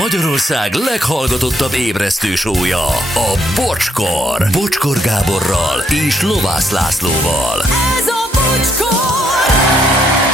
Magyarország leghallgatottabb ébresztő sója, a Bocskor. Bocskor Gáborral és Lovász Lászlóval. Ez a bocskor!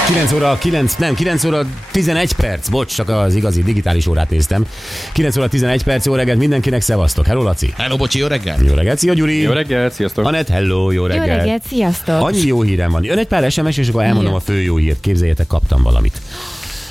9 óra 9, nem, 9 óra 11 perc, bocs, csak az igazi digitális órát néztem. 9 óra 11 perc, jó reggelt mindenkinek, szevasztok. Hello, Laci. Hello, bocsi, jó reggel! Jó reggelt, szia Gyuri. Jó reggelt, sziasztok! Anett, hello, jó Jó reggelt. reggelt, sziasztok! Annyi jó hírem van. Jön egy pár SMS, és akkor elmondom Jó. a fő jó hírt. Képzeljétek, kaptam valamit,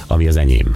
ami az enyém.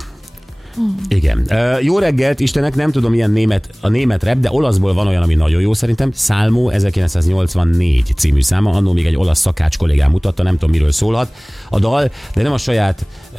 Igen. Uh, jó reggelt, Istenek, nem tudom milyen német, a német rap, de olaszból van olyan, ami nagyon jó szerintem. Salmo 1984 című száma, annól még egy olasz szakács kollégám mutatta, nem tudom miről szólhat a dal, de nem a saját, uh,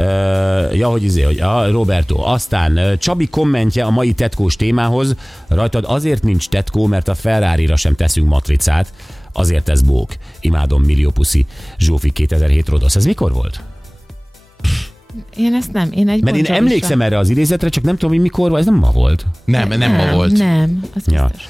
ja, hogy izé, hogy a Roberto. Aztán uh, Csabi kommentje a mai tetkós témához, rajtad azért nincs tetkó, mert a Ferrari-ra sem teszünk matricát, azért ez bók. Imádom millió puszi. Zsófi 2007 Rodosz. Ez mikor volt? Én ezt nem, én egy Mert én emlékszem erre az idézetre, csak nem tudom, hogy mikor volt. Ez nem ma volt. Nem, nem, ma volt. Nem, az Ja. biztos.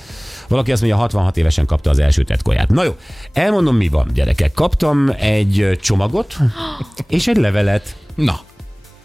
Valaki azt mondja, 66 évesen kapta az első tetkóját. Na jó, elmondom, mi van, gyerekek. Kaptam egy csomagot, és egy levelet. Na,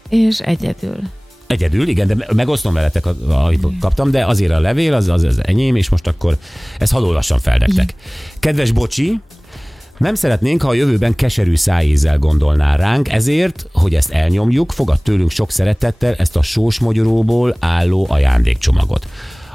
És egyedül. Egyedül, igen, de megosztom veletek, a- amit kaptam, de azért a levél az, az, az enyém, és most akkor ezt hadd olvassam fel nektek. Kedves Bocsi, nem szeretnénk, ha a jövőben keserű szájízzel gondolnál ránk, ezért, hogy ezt elnyomjuk, fogad tőlünk sok szeretettel ezt a sós mogyoróból álló ajándékcsomagot.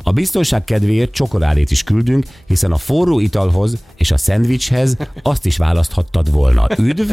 A biztonság kedvéért csokoládét is küldünk, hiszen a forró italhoz és a szendvicshez azt is választhattad volna. Üdv!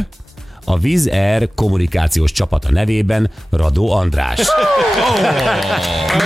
A Viz Air kommunikációs csapata nevében Radó András.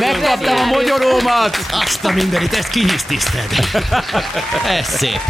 Megkaptam a magyarómat! azt a mindenit, ezt kihisztiszted. Ez szép.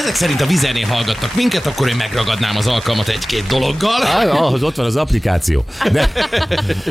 Ezek szerint a vizenél hallgattak minket, akkor én megragadnám az alkalmat egy-két dologgal. Ah, ahhoz ott van az applikáció. De,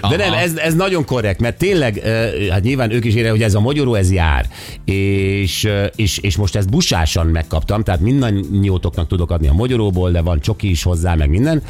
de nem, ez, ez nagyon korrekt, mert tényleg, hát nyilván ők is érek, hogy ez a magyaró, ez jár. És, és, és most ezt busásan megkaptam, tehát mindannyiótoknak tudok adni a magyaróból, de van csoki is hozzá, meg minden.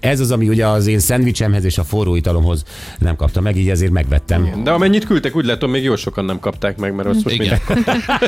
Ez az, ami ugye az én szendvicsemhez és a forró italomhoz nem kaptam meg, így ezért megvettem. De amennyit küldtek, úgy látom, még jó sokan nem kapták meg, mert azt most Igen.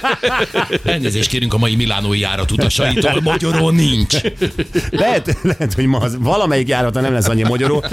Elnézést kérünk a mai Milánói járat utasaitól, magyaró nincs. Lehet, lehet, hogy ma az, valamelyik járata nem lesz annyi magyaró.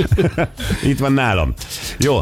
Itt van nálam. Jó,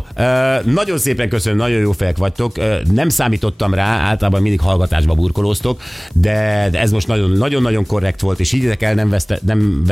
nagyon szépen köszönöm, nagyon jó fejek vagytok. Nem számítottam rá, általában mindig hallgatásba burkolóztok, de, ez most nagyon- nagyon-nagyon korrekt volt, és higgyétek el, nem, veszte, nem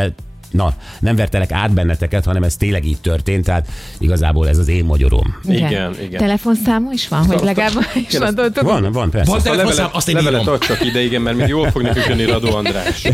Na, nem vertelek át benneteket, hanem ez tényleg így történt, tehát igazából ez az én magyarom. Igen, igen. Telefonszámú is van, hogy legalább is van. Van, van, persze. Van telefonszám, azt én levelet írom. ad csak ide, igen, mert még jól fog nekünk jönni Radó András.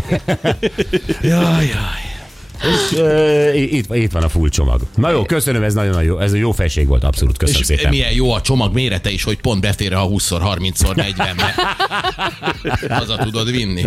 Jaj, jaj. Ö, Itt, itt van a full csomag. Na jó, köszönöm, ez nagyon jó, ez a jó felség volt, abszolút, köszönöm És szépen. milyen jó a csomag mérete is, hogy pont befér a 20x30x40-be. Haza tudod vinni.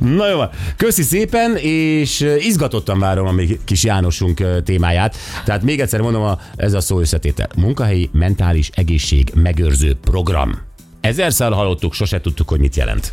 Na jó, köszi szépen, és izgatottan várom a mi kis Jánosunk témáját. Tehát még egyszer mondom, a, ez a szó összetétel. Munkahelyi mentális egészség megőrző program. Ezerszer hallottuk, sose tudtuk, hogy mit jelent.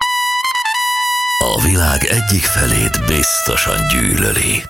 A világ egyik felét biztosan gyűlöli.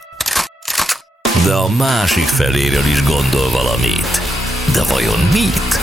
De a másik feléről is gondol valamit. De vajon mit?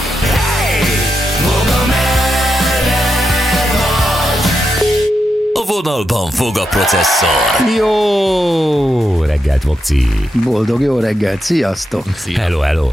A vonalban fog a processzor. Jó reggelt, Vokci. Boldog jó reggelt, sziasztok! Szia. Hello, hello.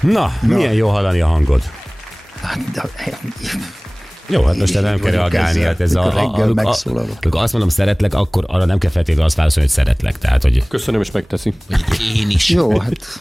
Na, milyen jó hallani a hangod. Hát, de, Jó, hát most erre nem kell reagálni. Hát ez a, a, reggel a, a, amikor azt mondom szeretlek, akkor arra nem kell feltétlenül azt válaszolni, hogy szeretlek. Tehát, hogy Köszönöm, és megteszi. Én is. jó, hát...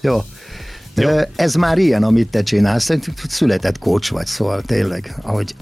Jó. Jó. Ez már ilyen, amit te csinálsz, Te született coach vagy, szóval tényleg, ahogy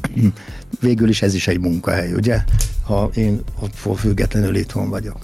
végül is ez is egy munkahely, ugye? Ha én ott függetlenül itthon vagyok.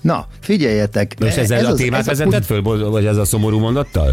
Na, figyeljetek. most ezzel ez a az- témát ez a- vezetett föl, vagy ez a szomorú mondattal?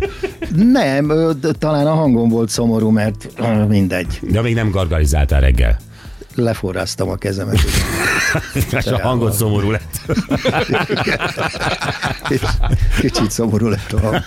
Nem, talán a hangom volt szomorú, mert mindegy. De még nem gargalizáltál reggel. Leforráztam a kezemet. És a hangod szomorú lett. Kicsit szomorú lett a hang.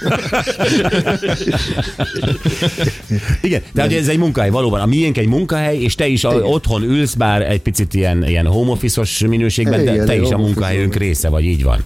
Igen, tehát hogy ez egy munkahely, valóban. A miénk egy munkahely, és te is a, otthon ülsz, bár egy picit ilyen, ilyen home office-os minőségben, de Igen, te is a munkahelyünk része vagy, így van.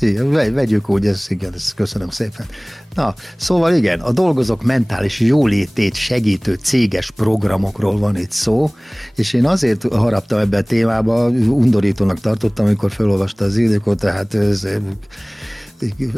Igen, ve- vegyük úgy, ez, igen, ezt köszönöm szépen. Na, szóval igen, a dolgozók mentális jólétét segítő céges programokról van itt szó, és én azért haraptam ebbe a témába, undorítónak tartottam, amikor felolvasta az időkot, tehát ez,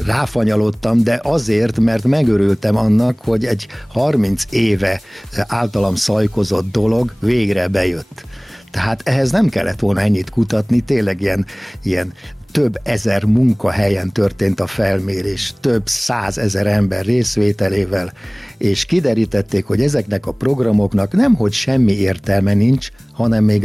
ráfanyalottam, de azért, mert megörültem annak, hogy egy 30 éve általam szajkozott dolog végre bejött. Tehát ehhez nem kellett volna ennyit kutatni, tényleg ilyen, ilyen több ezer munkahelyen történt a felmérés, több százezer ember részvételével, és kiderítették, hogy ezeknek a programoknak nem, hogy semmi értelme nincs, hanem még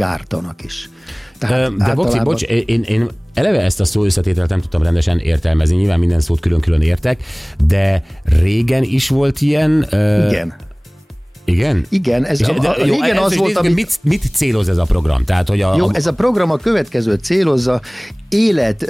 ártanak is. Tehát De Boci, bocs, én, én eleve ezt a szó összetételt nem tudtam rendesen értelmezni, nyilván minden szót külön-külön értek, de régen is volt ilyen... Igen. Igen? Igen, ez a, a, jó, régen az volt, amit... mit, mit céloz ez a program? Tehát, hogy a, jó, a... ez a program a következő célozza, élet,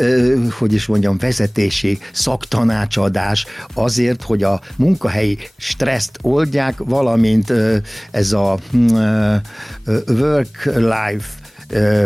hogy is mondjam, vezetési, szaktanácsadás azért, hogy a munkahelyi stresszt oldják, valamint ez a hm, work-life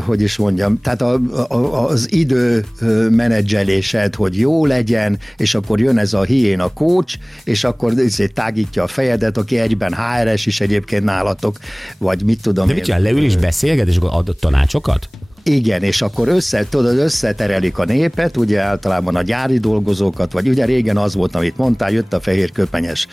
hogy is mondjam, tehát a, a, az idő menedzselésed, hogy jó legyen, és akkor jön ez a hién a coach, és akkor ezért tágítja a fejedet, aki egyben HRS is egyébként nálatok, vagy mit tudom De mit csinál, leül és beszélget, és akkor adott tanácsokat? Igen, és akkor össze, tudod, összeterelik a népet, ugye általában a gyári dolgozókat, vagy ugye régen az volt, amit mondtál, jött a fehér köpenyes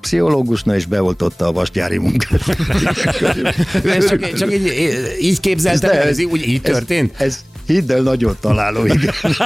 pszichológusna, és beoltotta a vasgyári munkát. csak, csak így, így képzeltem, ez, ez, úgy így történt? Ez hidd el, nagyon találó, igen.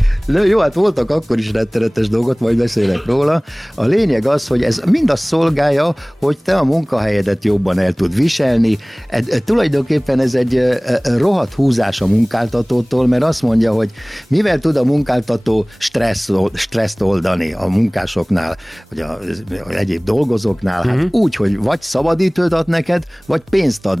De jó, hát voltak akkor is rettenetes dolgot, majd beszélek róla. A lényeg az, hogy ez mind azt szolgálja, hogy te a munkahelyedet jobban el tud viselni. E, e, tulajdonképpen ez egy e, e, rohadt húzás a munkáltatótól, mert azt mondja, hogy mivel tud a munkáltató stressz, stresszt oldani a munkásoknál, vagy a, a egyéb dolgozóknál, hát uh-huh. úgy, hogy vagy szabadítőt ad neked, vagy pénzt ad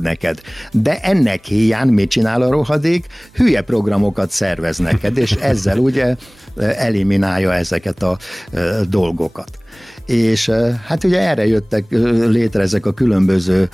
neked. De ennek héján mit csinál a rohadék? Hülye programokat szervez neked, és ezzel ugye eliminálja ezeket a dolgokat és hát ugye erre jöttek létre ezek a különböző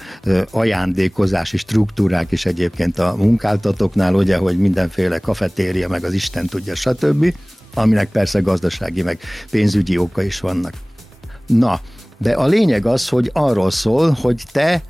ajándékozási struktúrák is egyébként a munkáltatóknál, ugye, hogy mindenféle kafetéria, meg az Isten tudja, stb., aminek persze gazdasági, meg pénzügyi oka is vannak. Na, de a lényeg az, hogy arról szól, hogy te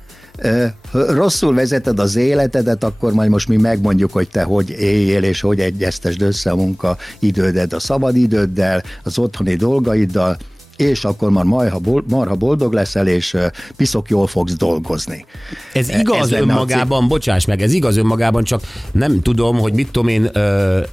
rosszul vezeted az életedet, akkor majd most mi megmondjuk, hogy te hogy éljél, és hogy egyeztesd össze a munkaidődet a szabadidőddel, az otthoni dolgaiddal, és akkor már marha, marha boldog leszel, és piszok jól fogsz dolgozni. Ez igaz ez önmagában, bocsáss meg, ez igaz önmagában, csak nem tudom, hogy mit tudom én,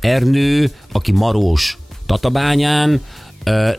Ernő, aki marós Tatabányán,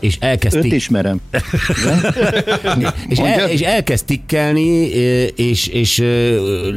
és elkezd... Őt ismerem. és, el, és elkezd tikkelni, és, és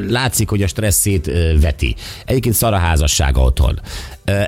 látszik, hogy a stresszét veti. Egyébként szar a házassága otthon.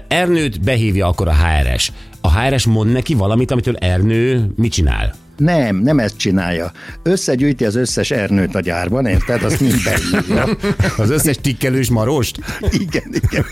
Ernőt behívja akkor a HRS. A HRS mond neki valamit, amitől Ernő mit csinál? Nem, nem ezt csinálja. Összegyűjti az összes ernőt a gyárban, érted? Azt mind beírja. Az összes tikkelős marost? Igen, igen.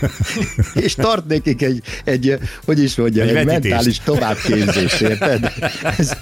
És tart nekik egy, egy hogy is mondja, egy, egy mentális továbbképzés, érted? Ez,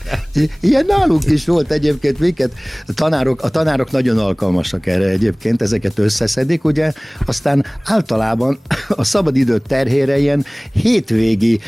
ilyen nálunk is volt egyébként minket. A tanárok, a tanárok nagyon alkalmasak erre egyébként, ezeket összeszedik, ugye? Aztán általában a szabadidő terhére ilyen hétvégi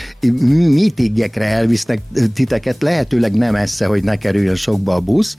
meetingekre elvisznek titeket, lehetőleg nem esze hogy ne kerüljön sokba a busz,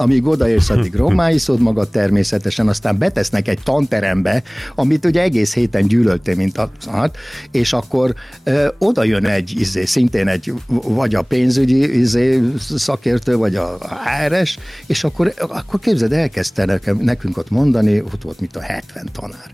amíg odaérsz, addig rommáiszod magad természetesen, aztán betesznek egy tanterembe, amit ugye egész héten gyűlöltél, mint a szart, és akkor ö, oda jön egy, izé, szintén egy, vagy a pénzügyi izé, szakértő, vagy a HRS, és akkor, akkor képzeld, elkezdte nekem, nekünk ott mondani, ott volt mint a 70 tanár,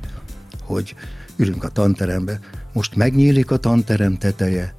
hogy ülünk a tanterembe, most megnyílik a tanterem teteje,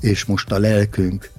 és most a lelkünk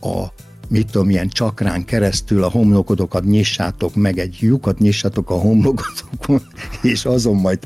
a mit tudom, ilyen csakrán keresztül a homlokodokat nyissátok meg, egy lyukat nyissátok a homlokodokon, és azon majd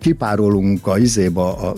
kipárolunk a izéba, a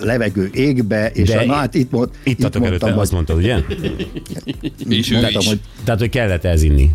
levegő égbe, és De a, na, hát itt, itt, itt mondtam, előtte, azt mondtad, ugye? és ő mondtam, is. Hogy, tehát, hogy kellett ez inni.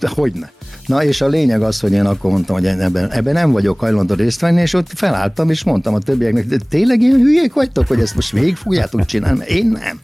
De hogyne. Na és a lényeg az, hogy én akkor mondtam, hogy én ebben, ebben nem vagyok hajlandó részt venni, és ott felálltam, és mondtam a többieknek, de tényleg ilyen hülyék vagytok, hogy ezt most végig fogjátok csinálni, mert én nem.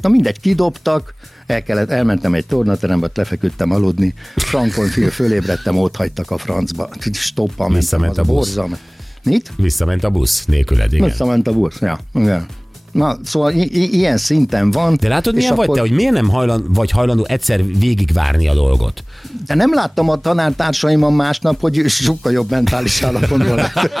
Na mindegy, kidobtak, el kellett, elmentem egy tornaterembe, lefeküdtem aludni, frankon fél fölébredtem, ott hagytak a francba. Stoppal mentem Visszament az a busz. borzalmas. Mit? Visszament a busz nélküled, igen. Visszament a busz, ja. Igen. Na, szóval i- ilyen szinten van. De látod, milyen vagy akkor- te, hogy miért nem hajlan, vagy hajlandó egyszer végigvárni a dolgot? De nem láttam a tanártársaimon másnap, hogy sokkal jobb mentális állapotban lettek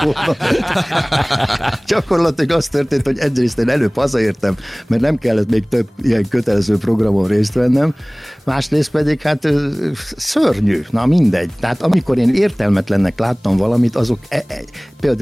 volna. Gyakorlatilag az történt, hogy egyrészt én előbb hazaértem, mert nem kellett még több ilyen kötelező programon részt vennem, másrészt pedig hát szörnyű, na mindegy. Tehát amikor én értelmetlennek láttam valamit, azok e, e,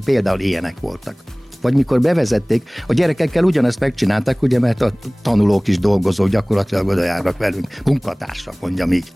például ilyenek voltak. Vagy mikor bevezették, a gyerekekkel ugyanezt megcsinálták, ugye, mert a tanulók is dolgozók gyakorlatilag oda járnak velünk, munkatársak, mondjam így.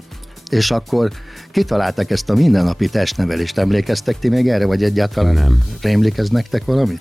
És akkor kitalálták ezt a mindennapi testnevelést. Emlékeztek ti még erre, vagy egyáltalán Nem. rémlik ez nektek valami?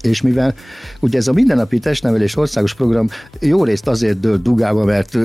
És mivel ugye ez a mindennapi testnevelés országos program jó részt azért dőlt dugába, mert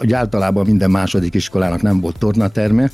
ugye általában minden második iskolának nem volt tornaterme,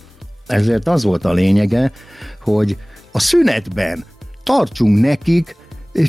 ezért az volt a lényege, hogy a szünetben tartsunk nekik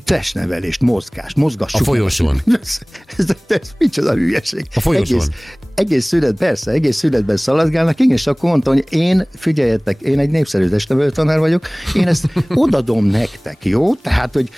testnevelést, mozgást, mozgassuk. A folyosón. Ez, ez, ez micsoda hülyeség. A folyosón. Egész, egész szület, persze, egész születben szaladgálnak, igen, és akkor mondtam, hogy én, figyeljetek, én egy népszerű testnevelő tanár vagyok, én ezt odadom nektek, jó? Tehát, hogy,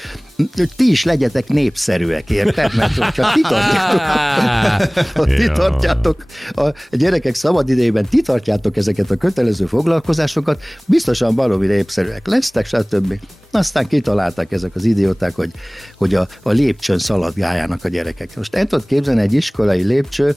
hogy ti is legyetek népszerűek, érted? Mert hogyha ti tartjátok, ha ti tartjátok a gyerekek szabadidejében, ti tartjátok ezeket a kötelező foglalkozásokat, biztosan valami népszerűek lesztek, stb. Aztán kitalálták ezek az idióták, hogy, hogy a, a lépcsőn szaladgáljának a gyerekek. Most el tudod képzelni egy iskolai lépcső,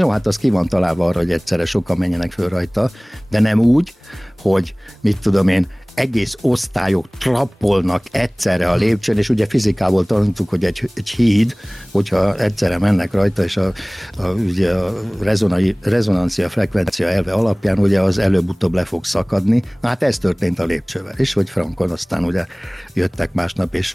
jó, hát az ki van találva arra, hogy egyszerre sokan menjenek föl rajta, de nem úgy, hogy mit tudom én, egész osztályok trappolnak egyszerre a lépcsőn, és ugye fizikából tanultuk, hogy egy, egy híd, hogyha egyszerre mennek rajta, és a, a, ugye a rezonai, rezonancia frekvencia elve alapján ugye az előbb-utóbb le fog szakadni. Hát ez történt a lépcsővel is, hogy frankon aztán ugye jöttek másnap, és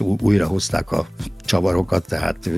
újra hozták a csavarokat, tehát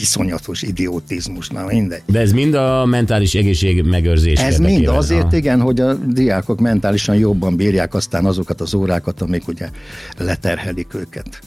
iszonyatos idiotizmus, na mindegy. De ez mind a mentális egészség megőrzés Ez mind azért, ha? igen, hogy a diákok mentálisan jobban bírják aztán azokat az órákat, amik ugye leterhelik őket.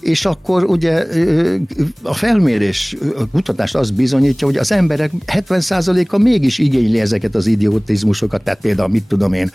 És akkor ugye a felmérés, a kutatás azt bizonyítja, hogy az emberek 70%-a mégis igényli ezeket az idiotizmusokat, tehát például mit tudom én,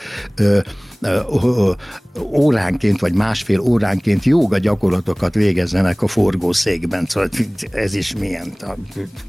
óránként vagy másfél óránként jóga gyakorlatokat végezzenek a forgószékben, szóval ez is milyen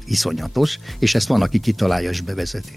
iszonyatos, és ezt van, aki kitalálja és bevezeti.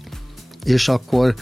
És akkor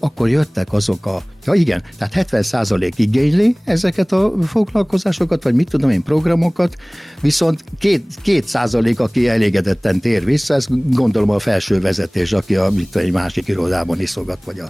akkor jöttek azok a, ja igen, tehát 70% igényli ezeket a foglalkozásokat, vagy mit tudom én, programokat, viszont két, két százalék, aki elégedetten tér vissza, ez gondolom a felső vezetés, aki a, mit tudom, egy másik irodában iszogat, vagy a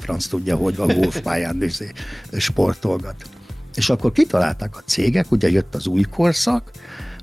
franc tudja, hogy a golfpályán izé, sportolgat. És akkor kitalálták a cégek, ugye jött az új korszak,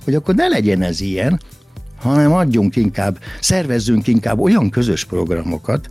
hogy akkor ne legyen ez ilyen, hanem adjunk inkább, szervezzünk inkább olyan közös programokat,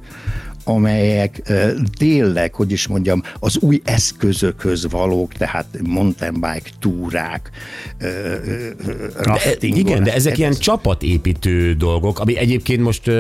amelyek tényleg, hogy is mondjam, az új eszközökhöz valók, tehát mountain bike túrák, ö, De, rafting. igen, de ezek ilyen csapatépítő dolgok, ami egyébként most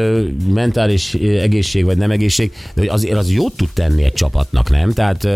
mentális egészség vagy nem egészség, de azért az jót tud tenni egy csapatnak, nem? Tehát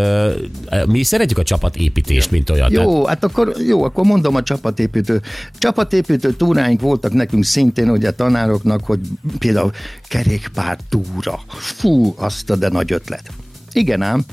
mi szeretjük a csapatépítést, mint. Tehát, Jó, hát akkor, jó, akkor mondom a csapatépítő. Csapatépítő túráink voltak nekünk szintén, ugye tanároknak, hogy például kerékpár túra. Fú, azt a de nagy ötlet. Igen ám,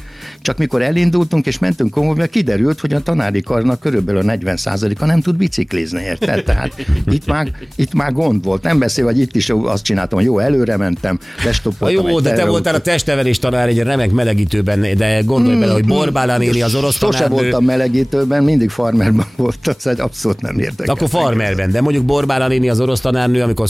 csak mikor elindultunk és mentünk konvojba, kiderült, hogy a tanári karnak körülbelül a 40%-a nem tud biciklizni, érted? Tehát itt már, itt már gond volt. Nem beszél, hogy itt is azt csináltam, hogy jó, előre mentem, a lestoppoltam jó, egy de te voltál a testnevelés tanár egy remek melegítőben, de gondolj bele, hogy Borbála néni az orosz Sose tanárnő, voltam melegítőben, mindig farmerban voltam, szóval abszolút nem értek. Akkor farmerben, de mondjuk Borbála néni az orosz tanárnő, amikor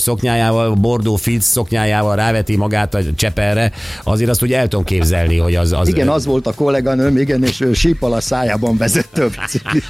szoknyájával, bordó filc szoknyájával ráveti magát a cseperre, azért azt úgy el tudom képzelni, hogy az... az Igen, az volt a kolléganőm, igen, és ő sípal a szájában vezette a biciklit.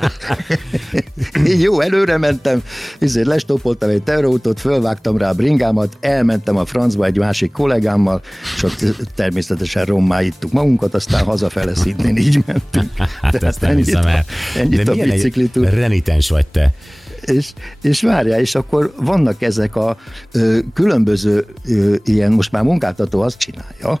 Így jó, előre mentem, ezért lestopoltam egy terautót, fölvágtam rá a bringámat, elmentem a francba egy másik kollégámmal, és ott természetesen rommá ittuk magunkat, aztán hazafele szintén így mentünk. Hát ezt nem hiszem el. Ennyit De a biciklit renitens vagy te. és, és várjál, és akkor vannak ezek a ö, különböző ö, ilyen, most már munkáltató azt csinálja,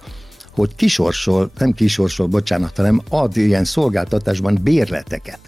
hogy kisorsol, nem kisorsol, bocsánat, hanem ad ilyen szolgáltatásban bérleteket.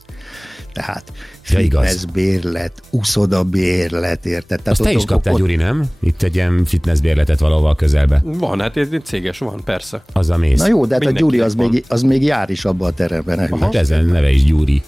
Tehát Ja, fitness bérlet, uszoda bérlet, érted? Tehát Azt te is kaptál, ott- Gyuri, nem? Itt egy ilyen fitnessbérletet valahol közelbe. Van, hát ez egy céges van, persze. Az a mész. Na jó, de hát a Gyuri az van. még, az még jár is abba a teremben. Hát ezen neve is Gyuri.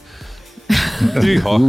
Hűha.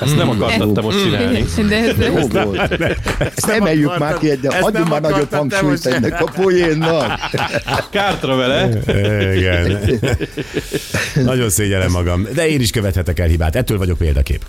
Ezt nem akartad te most csinálni. De ez, Jó volt. Ezt emeljük már ki, ezt adjunk már nagyobb hangsúlyt ennek a poénnak. Kártra vele. Igen. Nagyon szégyellem magam. De én is követhetek el hibát. Ettől vagyok példakép.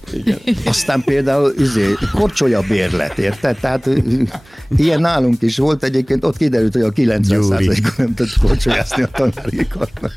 Aztán például izé, korcsolya bérlet, érted? Tehát ilyen nálunk is volt egyébként, ott kiderült, hogy a 90 Gyuri. nem tudott korcsolyászni a tanárikarnak.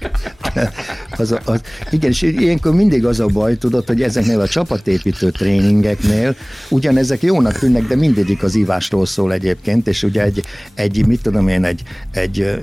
Az, a- az, igen, és ilyenkor mindig az a baj, tudod, hogy ezeknél a csapatépítő tréningeknél ugyanezek jónak tűnnek, de mindegyik az ívásról szól egyébként, és ugye egy, egy mit tudom én, egy, egy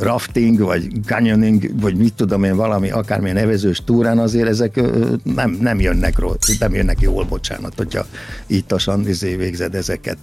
rafting, vagy canyoning, vagy mit tudom én, valami akármilyen nevezős túrán azért ezek nem, nem jönnek rossz, nem jönnek jól, bocsánat, hogyha ittasan izé végzed ezeket.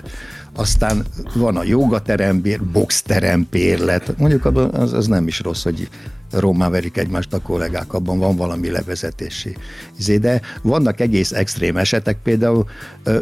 Aztán van a jogaterembér, boxterembérlet, mondjuk az, az nem is rossz, hogy rommá verik egymást a kollégák, abban van valami levezetési izé, de vannak egész extrém esetek, például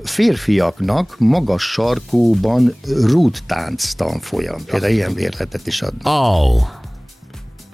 férfiaknak magas sarkúban rúttánc tanfolyam, például ilyen vérletet is adnak. Oh.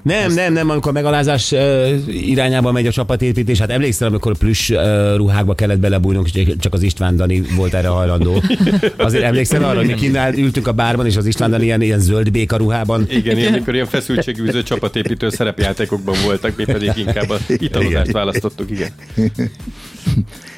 Nem, nem, nem, amikor megalázás uh, irányába megy a csapatépítés, hát emlékszel, amikor plüss uh, ruhákba kellett belebújnunk, és csak az István Dani volt erre hajlandó. Azért emlékszel arra, hogy mi kínál, ültünk a bárban, és az István Dani ilyen, ilyen zöld béka ruhában. Igen, ilyen, amikor ilyen feszültségűző csapatépítő szerepjátékokban voltak, mi pedig inkább a italozást választottuk, igen.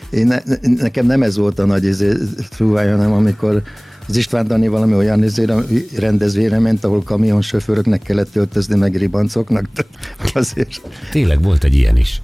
Én ne, ne- nekem nem ez volt a nagy izé, trúvája, hanem amikor az István Dani valami olyan izére, rendezvényre ment, ahol kamionsofőröknek kellett öltözni, meg ribancoknak. Azért Tényleg volt egy ilyen is.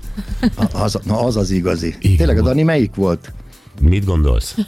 az, na az az igazi. Igen, Tényleg a. Dani melyik volt? Mit gondolsz?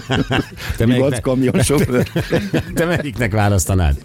Te, melyiknek, kamionsofőr. te melyiknek választanád?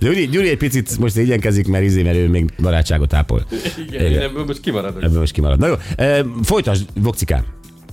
Gyuri, Gyuri egy picit most igyenkezik, mert izé, mert ő még barátságot ápol. Igen, én ebből most kimaradok. Ebből most kimarad. Na jó, e, folytasd, Vokcikám.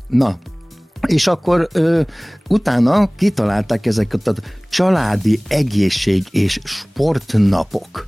Na, és akkor ö, utána kitalálták ezeket a családi egészség és sportnapok.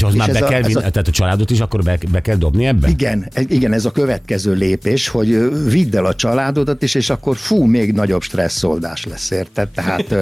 És az És már be a- kell, a- tehát a családot is akkor be, be kell dobni ebbe? Igen, e- igen, ez a következő lépés, hogy vidd el a családodat is, és akkor fú, még nagyobb stresszoldás lesz, érted? Tehát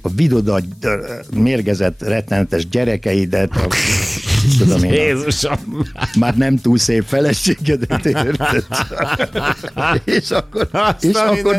a vidod a mérgezett, rettenetes gyerekeidet, a, tudom én, a, Jézusom! már nem túl szép feleségedet, érted? és akkor, Azt és a akkor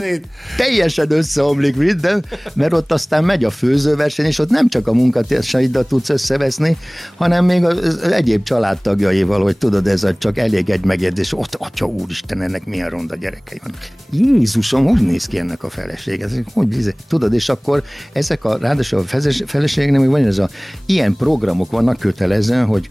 teljesen összeomlik minden, mert ott aztán megy a főzőverseny, és ott nem csak a munkatársaiddal tudsz összeveszni, hanem még az az egyéb családtagjaival, hogy tudod, ez a csak elég egy megjegyzés, ott, atya úristen, ennek milyen ronda gyerekei van. Jézusom, hogy néz ki ennek a feleség? Ez, hogy, tudod, és akkor ezek a, ráadásul a feleség- feleségnek még van ez a, ilyen programok vannak kötelezően, hogy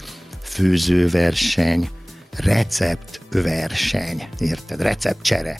főzőverseny, receptverseny, érted? Receptcsere.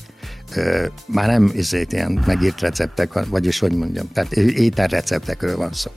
Ö, már nem ezért ilyen megírt receptek, vagyis hogy mondjam, tehát ételreceptekről van szó.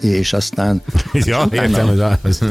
És aztán Ja, értem, hogy az,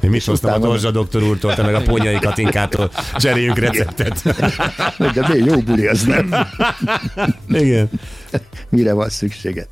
én mit hoztam a utána- Dorzsa doktor úrtól, te meg a Ponyai Katinkától cseréljünk receptet. de még jó buli az nem. Igen. mire van szükséged.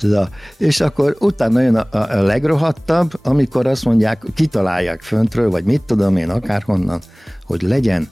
Na, és akkor utána jön a, a, a legrohadtabb, amikor azt mondják, kitalálják föntről, vagy mit tudom én, akárhonnan, hogy legyen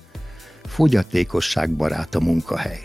fogyatékosságbarát a munkahely.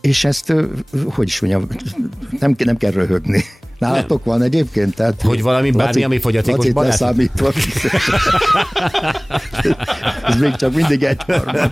És ezt, hogy is mondjam, nem, nem kell röhögni. Nálatok van egyébként? Tehát, Hogy valami, bármi, ami fogyatékos barát? leszámítva. Ez még csak mindig egy harmad.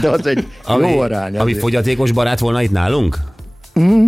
De az egy Ami, jó arány. ami azért. fogyatékos barát volna itt nálunk? Mhm.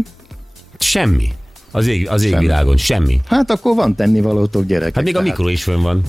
Semmi. Az, ég, az égvilágon, semmi. Hát akkor van tennivalótok gyerekek. Hát még a tehát- mikro is fönn van.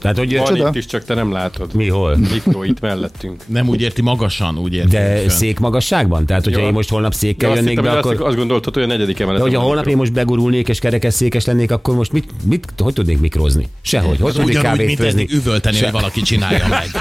Tehát, hogy Van Csoda. itt is, csak te nem látod. mi hol? Mikro itt mellettünk. Nem úgy érti magasan, úgy érti. De fönn. székmagasságban? Tehát, hogyha Jó. én most holnap székkel Ja, jönnék hittem, be, akkor... azt, azt gondoltad, hogy a negyedik emelet. De hogyha holnap én most begurulnék és kerekesszékes lennék, akkor most mit, mit, hogy tudnék mikrozni? Sehogy. Hogy tudnék kávét mint főzni? üvölteni, hogy valaki csinálja meg.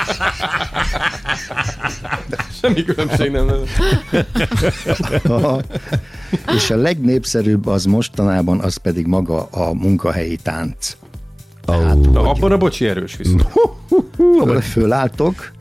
Semmi különbség nem. Aha. És a legnépszerűbb az mostanában, az pedig maga a munkahelyi tánc. Oh. Na, abban a bocsi erős viszont. Föl, fölálltok,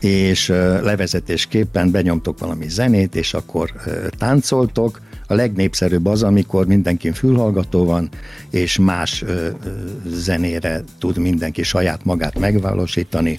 és levezetésképpen benyomtok valami zenét, és akkor táncoltok. A legnépszerűbb az, amikor mindenkin fülhallgató van, és más ö, ö, zenére tud mindenki saját magát megvalósítani,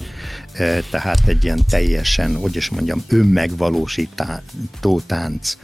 tehát egy ilyen teljesen, hogy is mondjam, önmegvalósító tánc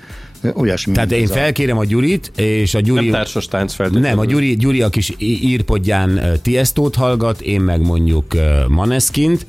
Olyasmi. Tehát én felkérem a Gyurit, és a Gyuri... Nem társas tánc. Nem, a Gyuri, Gyuri a kis írpodján Tiestót hallgat, én meg mondjuk Maneskint,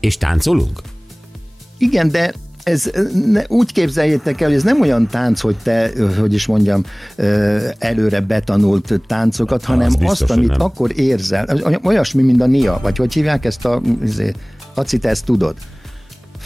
és táncolunk? Igen, de ez ne, úgy képzeljétek el, hogy ez nem olyan tánc, hogy te, hogy is mondjam, előre betanult táncokat, hanem az biztos, azt, amit nem. akkor érzel. Oly- Olyasmi, mint a Nia, vagy hogy hívják ezt a... Izé, Laci, te ezt tudod?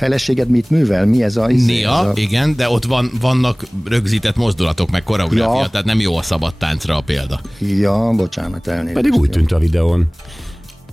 Feleséged mit művel? Mi ez a... Izé, Néha, ez a igen, de ott van, vannak rögzített mozdulatok, meg koreográfia, Ja. tehát nem jó a szabad táncra a példa. ja, bocsánat, elnézést. Pedig úgy tűnt a videón.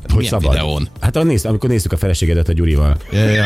Hogy Milyen szabad. videón? Hát a néz, amikor néztük a feleségedet a Gyurival. Ja, ja.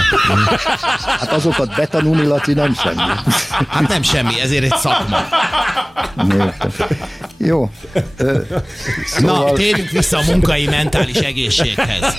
Hát azokat betanulni, Laci, nem semmi. Hát nem semmi, ezért egy szakma. Értem. Jó. Na, térjünk vissza a munkai mentális egészséghez.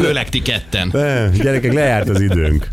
Főleg ti ketten. Ne, gyerekek, lejárt az időnk.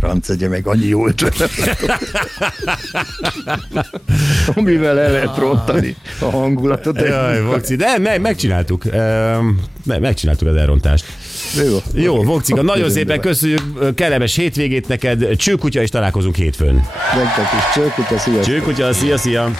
Franc, egye meg annyi jó ötletet. Amivel el lehet rontani a hangulatot. Jaj, Vokci, de meg, megcsináltuk. Me- megcsináltuk az elrontást. Jó. Jó, Vokcika, nagyon szépen köszönjük, kellemes hétvégét neked, csőkutya, és találkozunk hétfőn. Nektek is csőkutya, sziasztok. Csőkutya, szia, szia!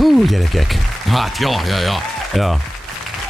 Hú, gyerekek. Hát, ja, ja, ja. Ja.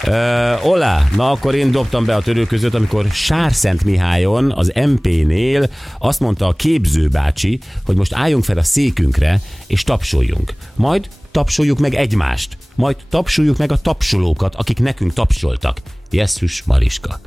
Uh, Olá, na akkor én dobtam be a törő között, amikor Sárszent Mihályon, az MP-nél azt mondta a képző bácsi, hogy most álljunk fel a székünkre, és tapsoljunk. Majd tapsoljuk meg egymást. Majd tapsoljuk meg a tapsolókat, akik nekünk tapsoltak. Jesszus Mariska.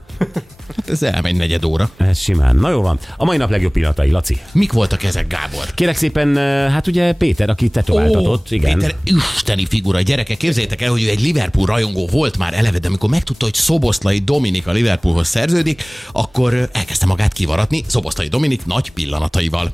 Hát ez elmegy negyed óra. Ez simán. Na jó van. A mai nap legjobb pillanatai, Laci. Mik voltak ezek, Gábor? Kérek szépen, eh, hát ugye Péter, aki tetováltatott, igen. Péter isteni figura. Gyerekek, képzeljétek el, hogy ő egy Liverpool rajongó volt már eleve, de amikor megtudta, hogy Szoboszlai Dominik a Liverpoolhoz szerződik, akkor elkezdte magát kivaratni Szoboszlai Dominik nagy pillanataival.